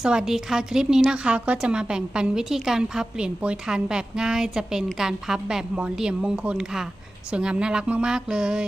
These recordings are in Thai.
สวัสดีค่ะ คลิปนี้นะคะก็จะมาแบ่งปันวิธีการพับเหรียญโปรยทานแบบง่าย จะเป็นการพับแบบหมอนเหลี่ยมมงคลค่ะ สวยงามน่ารักมาก ๆ เลย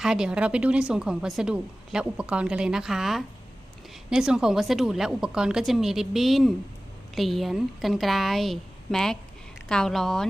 ค่ะเดี๋ยวเราไปดูในส่วนของวัสดุและอุปกรณ์กันเลยนะคะ ในส่วนของวัสดุและอุปกรณ์ก็จะมีริบบิ้นเหรียญกันไกรแม็กกาวร้อน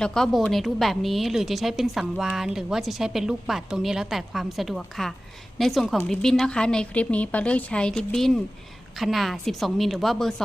แล้วก็โบในรูปแบบนี้หรือจะใช้เป็นสังวานหรือว่าจะใช้เป็นลูกปัดตรงนี้แล้วแต่ความสะดวกค่ะ ในส่วนของริบบิ้นนะคะ ในคลิปนี้ปาเลือกใช้ริบบิ้นขนาด 12มิลหรือว่าเบอร์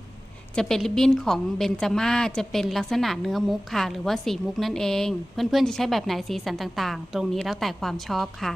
2 จะเป็นริบบิ้นของเบนจาม่าจะเป็นลักษณะเนื้อมุกค่ะ หรือว่าสีมุกนั่นเอง เพื่อนๆจะใช้แบบไหนสีสันต่างๆ ตรงนี้แล้วแต่ความชอบค่ะ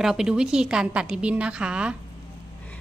เราไปดูวิธีการตัดริบบิ้นนะคะ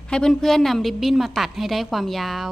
ให้เพื่อนๆนำริบบิ้นมาตัดให้ได้ความยาว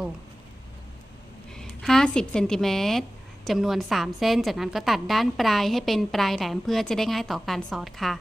50เซนติเมตร จำนวน 3 เส้น จากนั้นก็ตัดด้านปลายให้เป็นปลายแหลมเพื่อจะได้ง่ายต่อการสอดค่ะ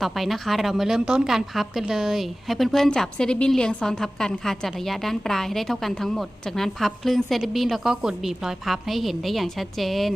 ต่อไปนะคะ เรามาเริ่มต้นการพับกันเลย ให้เพื่อนๆจับเซริบินเรียงซ้อนทับกันค่ะจัดระยะด้านปลายให้ได้เท่ากันทั้งหมด จากนั้นพับครึ่งเซริบินแล้วก็กดบีบรอยพับให้เห็นได้อย่างชัดเจน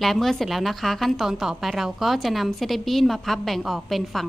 และเมื่อเสร็จแล้วนะคะ ขั้นตอนต่อไปเราก็จะนำเซริบินมาพับแบ่งออกเป็นฝั่ง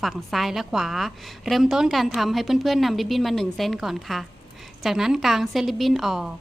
ฝั่งซ้ายและขวา เริ่มต้นการทำให้เพื่อนๆนำริบบินมาหนึ่งเส้นก่อนค่ะ จากนั้นกางเส้นริบบินออก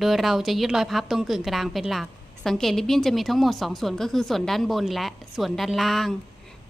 โดยเราจะยึดรอยพับตรงกึ่งกลางเป็นหลัก สังเกตริบบิ้นจะมีทั้งหมด 2 ส่วนก็คือส่วนด้านบนและส่วนด้านล่าง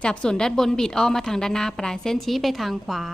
จับส่วนด้านบนบิดอ้อมมาทางด้านหน้าปลายเส้นชี้ไปทางขวา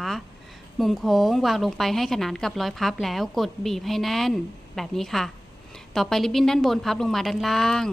มุมโค้งวางลงไปให้ขนานกับรอยพับแล้วกดบีบให้แน่น แบบนี้ค่ะ ต่อไปริบบิ้นด้านบนพับลงมาด้านล่าง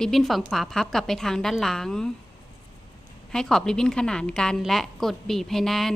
ริบบิ้นฝั่งขวาพับกลับไปทางด้านหลัง ให้ขอบริบบิ้นขนานกันและกดบีบให้แน่น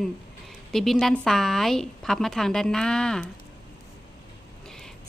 ริบบิ้นด้านซ้าย พับมาทางด้านหน้า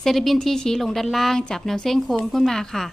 เซริบบินที่ชี้ลงด้านล่างจับแนวเส้นโค้งขึ้นมาค่ะ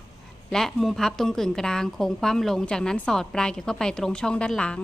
และมุมพับตรงกึ่งกลางโค้งคว่ำลง จากนั้นสอดปลายเก็บเข้าไปตรงช่องด้านหลัง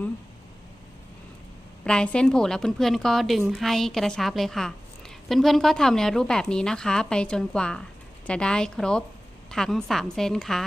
ปลายเส้นโผล่แล้วเพื่อนๆ ก็ดึงให้กระชับเลยค่ะ เพื่อนๆ ก็ทำในรูปแบบนี้นะคะ ไปจนกว่า จะได้ครบทั้ง 3 เส้นค่ะ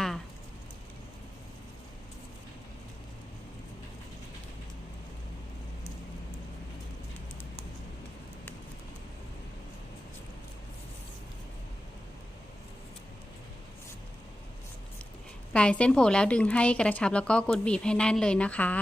ลายเส้นโผล่แล้วดึงให้กระชับแล้วก็กดบีบให้แน่นเลยนะคะ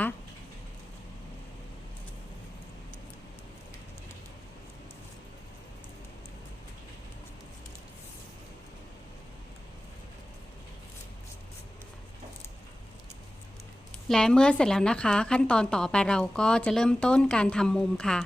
และเมื่อเสร็จแล้วนะคะ ขั้นตอนต่อไปเราก็จะเริ่มต้นการทำมุมค่ะ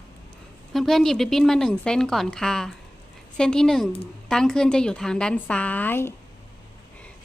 เพื่อนๆหยิบริบบิ้นมาหนึ่งเส้นก่อนค่ะ เส้นที่หนึ่งตั้งขึ้นจะอยู่ทางด้านซ้าย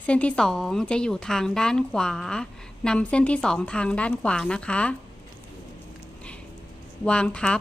เส้นที่ 2 จะอยู่ทางด้านขวานำเส้นที่ 2 ทางด้านขวานะคะ วางทับ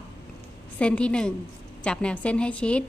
เส้นที่ 1 จับแนวเส้นให้ชิด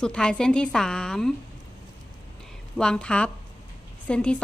สุดท้ายเส้นที่ 3 วางทับ เส้นที่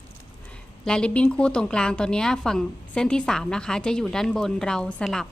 2 และริบบิ้นคู่ตรงกลางตัวนี้ฝั่งเส้นที่ 3 นะคะ จะอยู่ด้านบนเราสลับ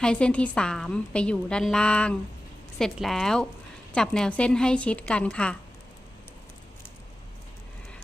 ให้เส้นที่ 3 ไปอยู่ด้านล่าง เสร็จแล้วจับแนวเส้นให้ชิดกันค่ะ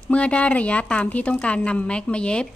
เมื่อได้ระยะตามที่ต้องการนำแม็กมาเย็บ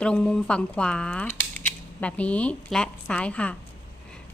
ตรงมุมฝั่งขวา แบบนี้และซ้ายค่ะ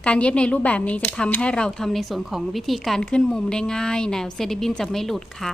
การเย็บในรูปแบบนี้จะทำให้เราทำในส่วนของวิธีการขึ้นมุมได้ง่าย แนวเซดิบินจะไม่หลุดค่ะ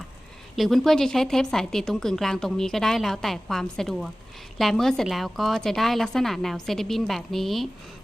หรือเพื่อนๆ จะใช้เทปสายติดตรงกึ่งกลางตรงนี้ก็ได้แล้วแต่ความสะดวก และเมื่อเสร็จแล้วก็จะได้ลักษณะแนวเซดิบินแบบนี้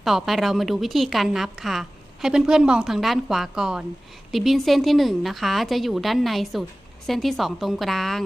ต่อไปเรามาดูวิธีการนับค่ะ ให้เพื่อนๆ มองทางด้านขวาก่อน ริบบินเส้นที่ 1 นะคะ จะอยู่ด้านในสุด เส้นที่ 2 ตรงกลาง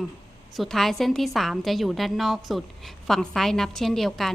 สุดท้ายเส้นที่ 3 จะอยู่ด้านนอกสุด ฝั่งซ้ายนับเช่นเดียวกัน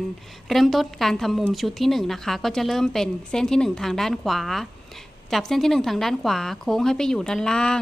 เริ่มต้นการทำมุมชุดที่ 1 นะคะ ก็จะเริ่มเป็นเส้นที่ 1 ทางด้านขวา จับเส้นที่ 1 ทางด้านขวา โค้งให้ไปอยู่ด้านล่าง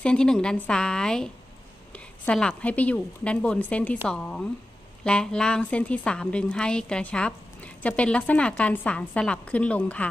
เส้นที่ 1 ด้านซ้าย สลับให้ไปอยู่ด้านบนเส้นที่ 2 และล่างเส้นที่ 3 ดึงให้กระชับ จะเป็นลักษณะการสารสลับขึ้นลงค่ะ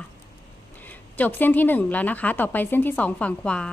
จบเส้นที่ 1 แล้วนะคะ ต่อไปเส้นที่ 2 ฝั่งขวา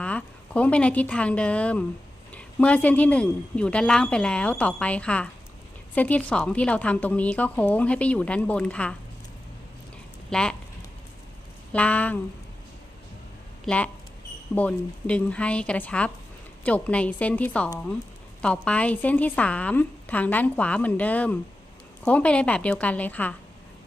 โค้งไปในทิศทางเดิม เมื่อเส้นที่ 1 อยู่ด้านล่างไปแล้วต่อไปค่ะ เส้นที่ 2 ที่เราทำตรงนี้ก็โค้งให้ไปอยู่ด้านบนค่ะ และล่าง และบนดึงให้กระชับ จบในเส้นที่ 2 ต่อไปเส้นที่ 3 ทางด้านขวาเหมือนเดิม โค้งไปในแบบเดียวกันเลยค่ะ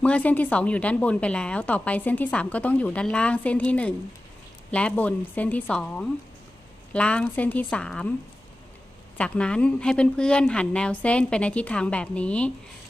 เมื่อเส้นที่ 2 อยู่ด้านบนไปแล้ว ต่อไปเส้นที่ 3 ก็ต้องอยู่ด้านล่างเส้นที่ 1 และบนเส้นที่ 2 ล่างเส้นที่ 3 จากนั้นให้เพื่อนๆหันแนวเส้นไปในทิศทางแบบนี้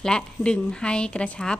และดึงให้กระชับ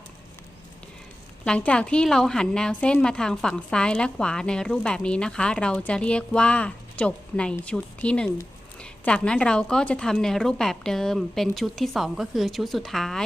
หลังจากที่เราหันแนวเส้นมาทางฝั่งซ้ายและขวาในรูปแบบนี้นะคะ เราจะเรียกว่าจบในชุดที่ 1 จากนั้นเราก็จะทำในรูปแบบเดิมเป็นชุดที่ 2 ก็คือชุดสุดท้าย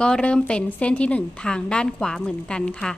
ก็เริ่มเป็นเส้นที่ 1 ทางด้านขวาเหมือนกันค่ะ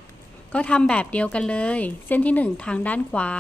ก็ทำแบบเดียวกันเลย เส้นที่ 1 ทางด้านขวา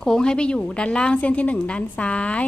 โค้งให้ไปอยู่ด้านล่างเส้นที่ 1 ด้านซ้าย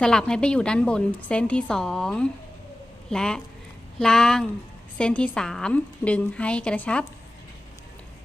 สลับให้ไปอยู่ด้านบนเส้นที่ 2 และล่างเส้นที่ 3 ดึงให้กระชับ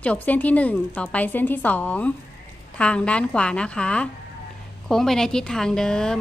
จบเส้นที่ 1 ต่อไปเส้นที่ 2 ทางด้านขวานะคะ โค้งไปในทิศทางเดิม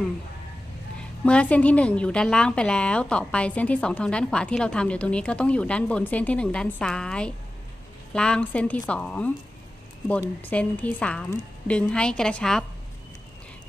เมื่อเส้นที่ 1 อยู่ด้านล่างไปแล้ว ต่อไปเส้นที่ 2 ทางด้านขวาที่เราทำอยู่ตรงนี้ก็ต้องอยู่ด้านบนเส้นที่ 1 ด้านซ้าย ล่างเส้นที่ 2 บนเส้นที่ 3 ดึงให้กระชับ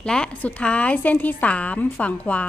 และสุดท้ายเส้นที่ 3 ฝั่งขวา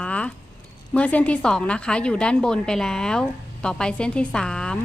เมื่อเส้นที่ 2 นะคะ อยู่ด้านบนไปแล้ว ต่อไปเส้นที่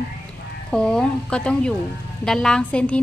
3 โค้งก็ต้องอยู่ด้านล่างเส้นที่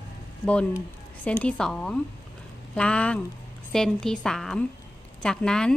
1 บนเส้นที่ 2 ล่างเส้นที่ 3 จากนั้น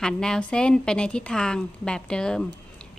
หันแนวเส้นไปในทิศทางแบบเดิม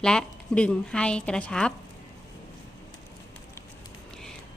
และดึงให้กระชับ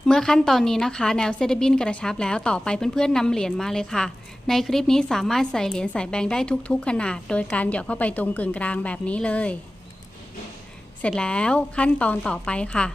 เมื่อขั้นตอนนี้นะคะ แนวเส้นได้บินกระชับแล้วต่อไปเพื่อนๆนำเหรียญมาเลยค่ะ ในคลิปนี้สามารถใส่เหรียญใส่แบงค์ได้ทุกๆ ขนาด โดยการหยอดเข้าไปตรงกึ่งกลางแบบนี้เลย เสร็จแล้วขั้นตอนต่อไปค่ะ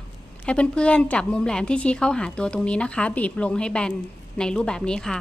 ให้เพื่อนๆจับมุมแหลมที่ชี้เข้าหาตัวตรงนี้นะคะ บีบลงให้แบนในรูปแบบนี้ค่ะ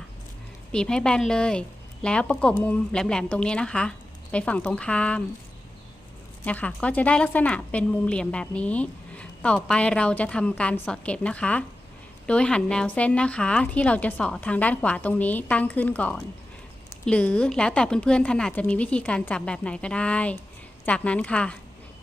บีบให้แบนเลย แล้วประกบมุมแหลมๆตรงนี้นะคะ ไปฝั่งตรงข้ามนะคะก็จะได้ลักษณะเป็นมุมเหลี่ยมแบบนี้ ต่อไปเราจะทำการสอดเก็บนะคะ โดยหันแนวเส้นนะคะ ที่เราจะสอดทางด้านขวาตรงนี้ตั้งขึ้นก่อน หรือแล้วแต่เพื่อนๆถนัดจะมีวิธีการจับแบบไหนก็ได้ จากนั้นค่ะ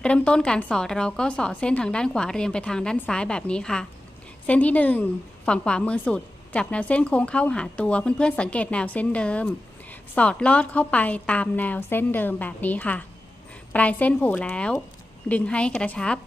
เริ่มต้นการสอดเราก็สอดเส้นทางด้านขวาเรียงไปทางด้านซ้ายแบบนี้ค่ะ เส้นที่ 1 ฝั่งขวามือสุด จับแนวเส้นโค้งเข้าหาตัวเพื่อนๆสังเกตแนวเส้นเดิม สอดลอดเข้าไปตามแนวเส้นเดิมแบบนี้ค่ะ ปลายเส้นผูแล้ว ดึงให้กระชับ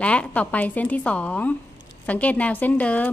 และต่อไปเส้นที่ 2 สังเกตแนวเส้นเดิม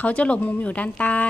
เขาจะหลบมุมอยู่ด้านใต้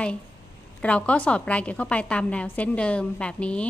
เราก็สอดปลายเกี่ยวเข้าไปตามแนวเส้นเดิมแบบนี้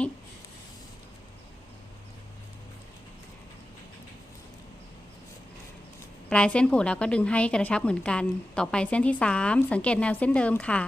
ปลายเส้นผูแล้วก็ดึงให้กระชับเหมือนกัน ต่อไปเส้นที่ 3 สังเกตแนวเส้นเดิมค่ะ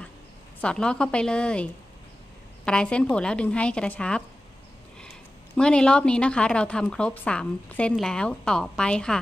สอดลอดเข้าไปเลย ปลายเส้นผูแล้วดึงให้กระชับ เมื่อในรอบนี้นะคะ เราทำครบ 3 เส้นแล้วต่อไปค่ะ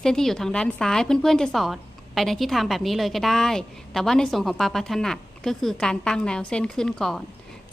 เส้นที่อยู่ทางด้านซ้ายเพื่อนๆจะสอด ไปในทิศทางแบบนี้เลยก็ได้ แต่ว่าในส่วนของปลาปัถนัดก็คือการตั้งแนวเส้นขึ้นก่อน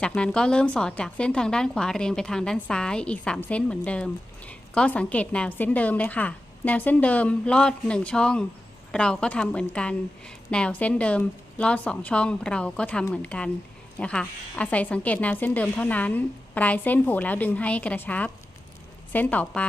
จากนั้นก็เริ่มสอดจากเส้นทางด้านขวาเรียงไปทางด้านซ้ายอีก 3 เส้นเหมือนเดิม ก็สังเกตแนวเส้นเดิมเลยค่ะ แนวเส้นเดิมลอด 1 ช่อง เราก็ทำเหมือนกัน แนวเส้นเดิมลอด 2 ช่องเราก็ทำเหมือนกันนะคะอาศัยสังเกตแนวเส้นเดิมเท่านั้น ปลายเส้นโผล่แล้วดึงให้กระชับ เส้นต่อไป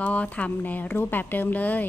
ก็ทำในรูปแบบเดิมเลย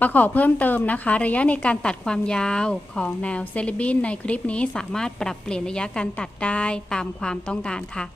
ประกอเพิ่มเติมนะคะ ระยะในการตัดความยาวของแนวเซลิบินในคลิปนี้สามารถปรับเปลี่ยนระยะการตัดได้ตามความต้องการค่ะ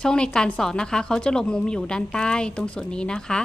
ช่องในการสอนนะคะ เขาจะลบมุมอยู่ด้านใต้ตรงส่วนนี้นะคะ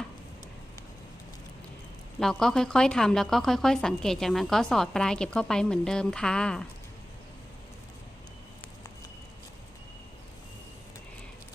เราก็ค่อยๆทำแล้วก็ค่อยๆ สังเกตจากนั้นก็สอดปลายเก็บเข้าไปเหมือนเดิมค่ะ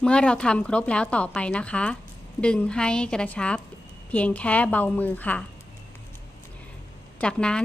เมื่อเราทำครบแล้วต่อไปนะคะ ดึงให้กระชับ พียงแค่เบามือค่ะ จากนั้น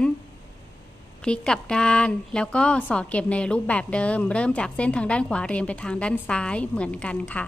พลิกกลับด้านแล้วก็สอดเก็บในรูปแบบเดิม เริ่มจากเส้นทางด้านขวาเรียงไปทางด้านซ้ายเหมือนกันค่ะ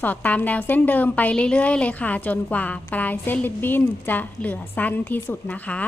สอดตามแนวเส้นเดิมไปเรื่อย ๆ เลยค่ะ จนกว่าปลายเส้นริบบิ้นจะเหลือสั้นที่สุดนะคะ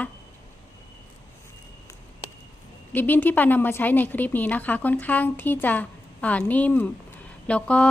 ริบบิ้นที่ปานำมาใช้ในคลิปนี้นะคะ ค่อนข้างที่จะนิ่ม แล้วก็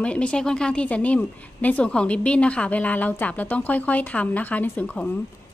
ไม่ไม่ใช่ค่อนข้างที่จะนิ่ม ในส่วนของริบบิ้นนะคะ เวลาเราจับเราต้องค่อย ๆทำนะคะ ในส่วนของ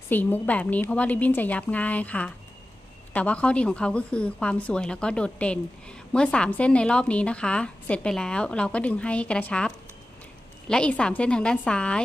สีมุกแบบนี้ เพราะว่าริบบิ้นจะยับง่ายค่ะ แต่ว่าข้อดีของเขาก็คือความสวยแล้วก็โดดเด่น เมื่อ 3 เส้นในรอบนี้นะคะ เสร็จไปแล้วเราก็ดึงให้กระชับ และอีก 3 เส้นทางด้านซ้าย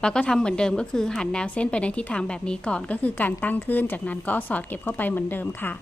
เราก็ทำเหมือนเดิมก็คือหันแนวเส้นไปในทิศทางแบบนี้ก่อนก็คือการตั้งขึ้น จากนั้นก็สอดเก็บเข้าไปเหมือนเดิมค่ะ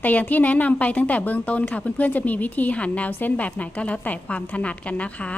แต่อย่างที่แนะนำไปตั้งแต่เบื้องต้นค่ะ เพื่อนๆจะมีวิธีหันแนวเส้นแบบไหนก็แล้วแต่ความถนัดกันนะคะ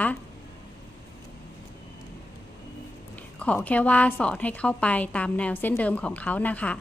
ขอแค่ว่าสอดให้เข้าไปตามแนวเส้นเดิมของเขานะคะ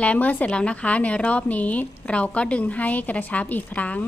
และเมื่อเสร็จแล้วนะคะในรอบนี้เราก็ดึงให้กระชับอีกครั้ง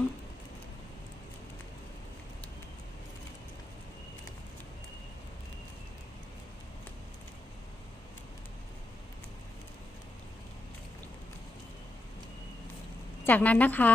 จากนั้นนะคะ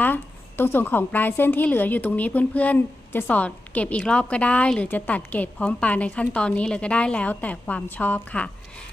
ตรงส่วนของปลายเส้นที่เหลืออยู่ตรงนี้เพื่อนๆ จะสอดเก็บอีกรอบก็ได้ หรือจะตัดเก็บพร้อมปลาในขั้นตอนนี้เลยก็ได้แล้วแต่ความชอบค่ะ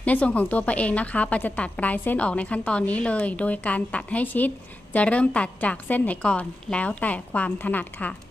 ในส่วนของตัวปลาเองนะคะปลาจะตัดปลายเส้นออกในขั้นตอนนี้เลย โดยการตัดให้ชิด จะเริ่มตัดจากเส้นไหนก่อน แล้วแต่ความถนัดค่ะ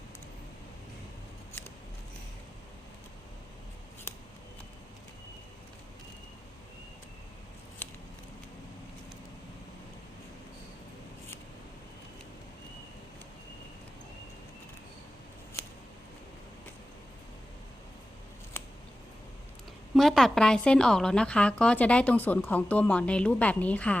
มื่อตัดปลายเส้นออกแล้วนะคะ ก็จะได้ตรงส่วนของตัวหมอนในรูปแบบนี้ค่ะ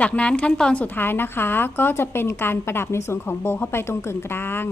จากนั้นขั้นตอนสุดท้ายนะคะ ก็จะเป็นการประดับในส่วนของโบเข้าไปตรงกึ่งกลาง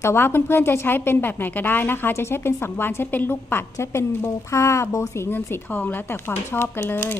แต่ว่าเพื่อนๆจะใช้เป็นแบบไหนก็ได้นะคะ จะใช้เป็นสังวานใช้เป็นลูกปัด ใช้เป็นโบผ้าโบสีเงินสีทองแล้วแต่ความชอบกันเลย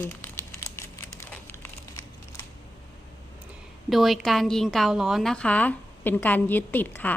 โดยการยิงกาวร้อนนะคะ เป็นการยึดติดค่ะ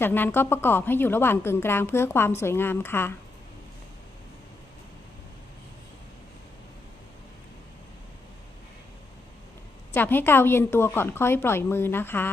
จากนั้นก็ประกอบให้อยู่ระหว่างกึ่งกลางเพื่อความสวยงามค่ะ จับให้กาวเย็นตัวก่อนค่อยปล่อยมือนะคะ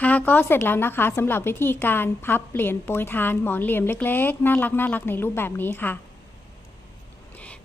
ค่ะก็เสร็จแล้วนะคะสำหรับวิธีการพับเปลี่ยนโปรยทานหมอนเหลี่ยมเล็ก ๆ น่ารักน่ารักในรูปแบบนี้ค่ะ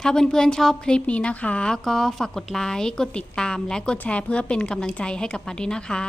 ถ้าเพื่อนๆชอบคลิปนี้นะคะ ก็ฝากกดไลค์กดติดตาม และกดแชร์เพื่อเป็นกำลังใจให้กับปาด้วยนะคะ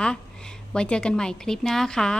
ไว้เจอกันใหม่คลิปหน้าค่ะ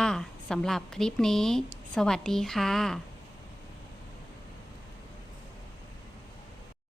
สำหรับคลิปนี้ สวัสดีค่ะ